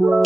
Polygon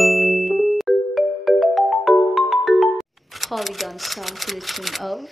song to the tune of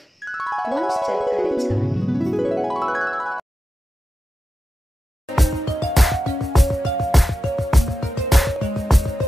One Step at a Time.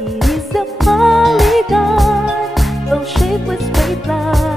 It is a polygon, though shaped with straight lines.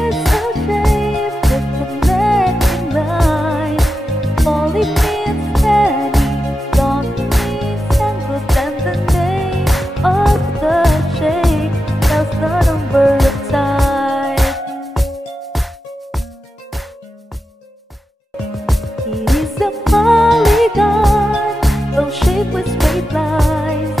A polygon, though shaped with straight lines.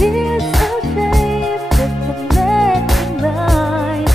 It is a shape with connecting lines.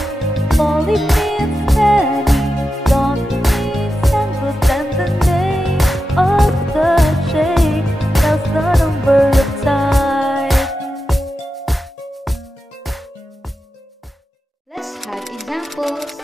Poly means many, dot means angle, and the of the shape tells the number of. Let's have examples.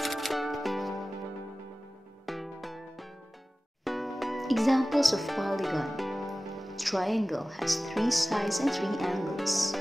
Examples of polygon. Triangle has three sides and three angles.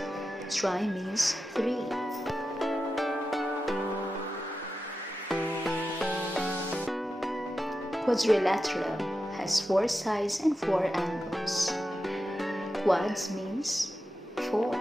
Tri means three. Quadrilateral has four sides and four angles. Quads means four.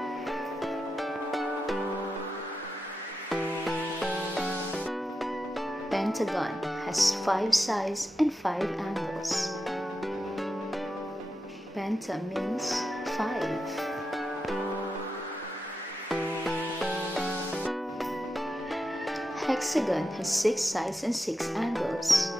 Pentagon has five sides and five angles. Penta means five. Hexagon has six sides and six angles.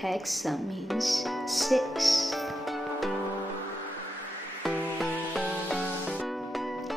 Hexa means six.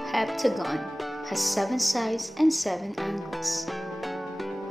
Heptagon has seven sides and seven angles.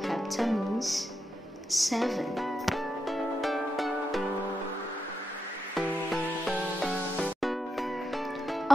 Hepta means seven.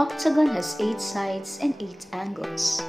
Octagon has eight sides and eight angles.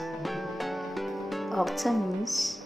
Octa means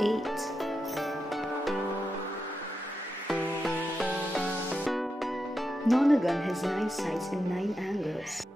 eight. Nonagon has nine sides and nine angles.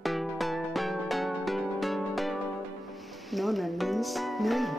Nona means nine.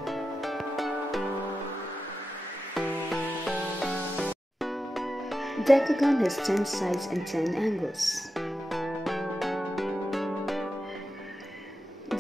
Decagon has 10 sides and 10 angles.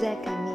在改名。